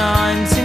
on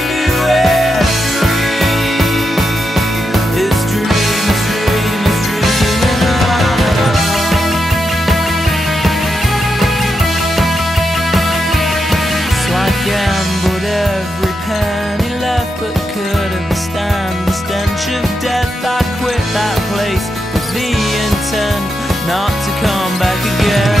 not to come back again.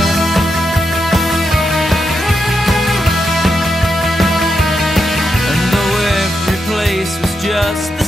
And though every place was just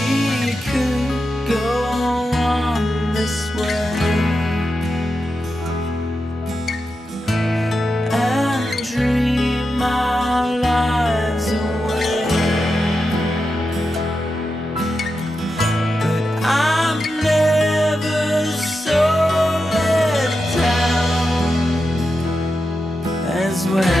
swear